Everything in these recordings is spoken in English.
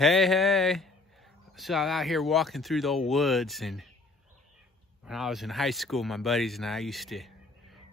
Hey, hey. So I'm out here walking through the old woods and when I was in high school, my buddies and I used to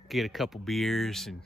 get a couple beers and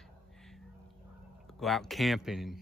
go out camping and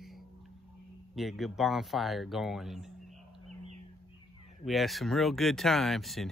get a good bonfire going and we had some real good times and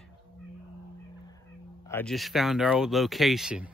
I just found our old location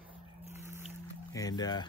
and uh,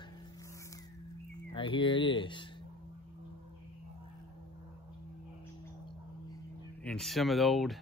right here it is. And some of the old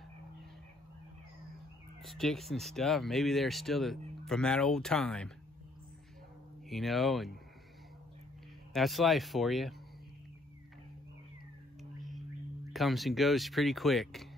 sticks and stuff, maybe they're still from that old time, you know, and that's life for you. Comes and goes pretty quick.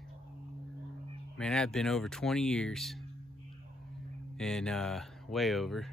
Man, I've been over 20 years and uh, way over.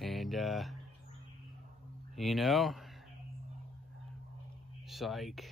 And, uh, you know, it's like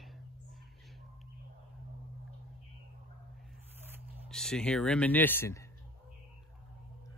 sitting here reminiscing.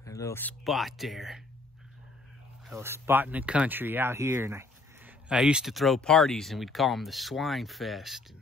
A little spot there. A little spot in the country out here. And I, I used to throw parties and we'd call them the Swine Fest. And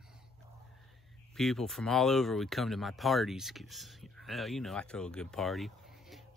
people from all over would come to my parties because, you know, you know, I throw a good party.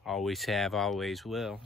Always have, always will.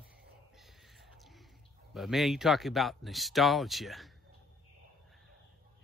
But man, you talk about nostalgia.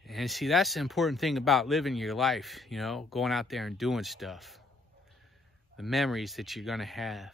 And see, that's the important thing about living your life, you know, going out there and doing stuff. The memories that you're going to have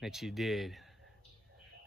that you did.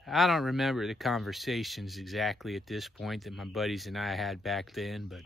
I don't remember the conversations exactly at this point that my buddies and I had back then, but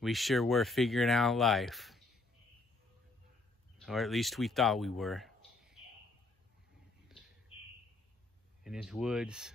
we sure were figuring out life. Or at least we thought we were. in his woods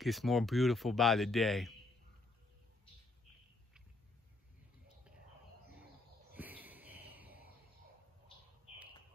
gets more beautiful by the day.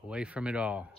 Away from it all.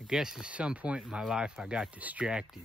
I guess at some point in my life I got distracted,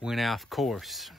went off course.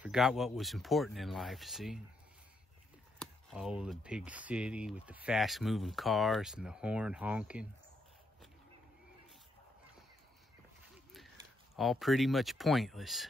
Forgot what was important in life, see? Oh, the big city with the fast moving cars and the horn honking. All pretty much pointless.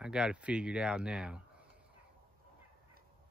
I got it figured out now.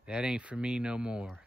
That ain't for me no more.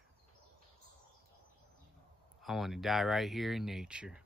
I want to die right here in nature.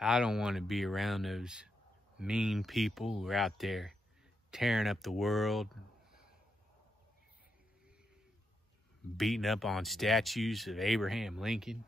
I don't want to be around those mean people who are out there tearing up the world, beating up on statues of Abraham Lincoln,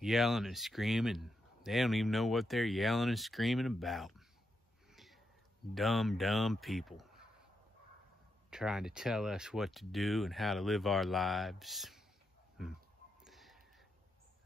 yelling and screaming. They don't even know what they're yelling and screaming about dumb, dumb people trying to tell us what to do and how to live our lives.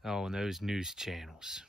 Oh, and those news channels.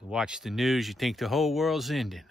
You watch the news, you think the whole world's ending.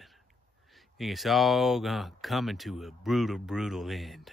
You think it's all gonna coming to a brutal, brutal end.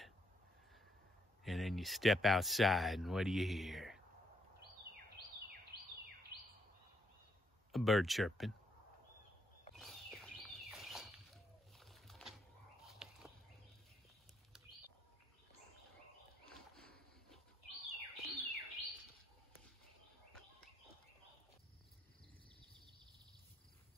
And then you step outside, and what do you hear? A bird chirping.